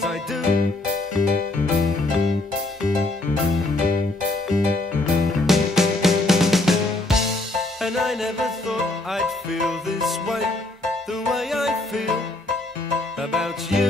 as I do. And I never thought I'd feel this way, the way I feel about you.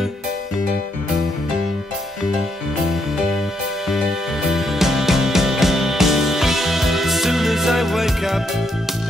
Soon as I wake up,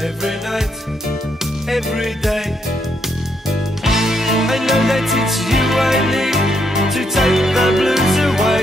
every night, every day, I know that it's you take the blues away.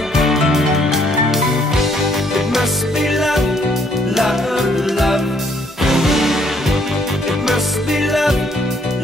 It must be love, love, love. It must be love,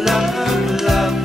love, love.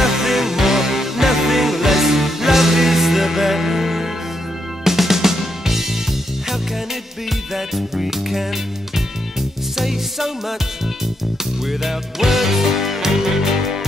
Nothing more, nothing less. Love is the best. How can it be that we can say so much without words?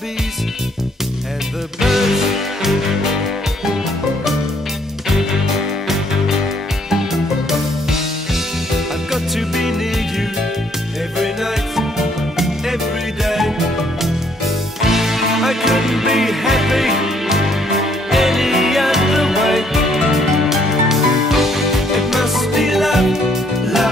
Bees and the birds.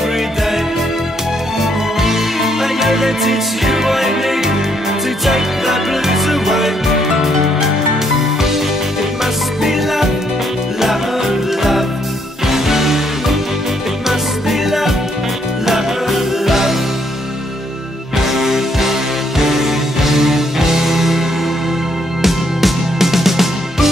Every day, I know that it's you I need to take the blues away.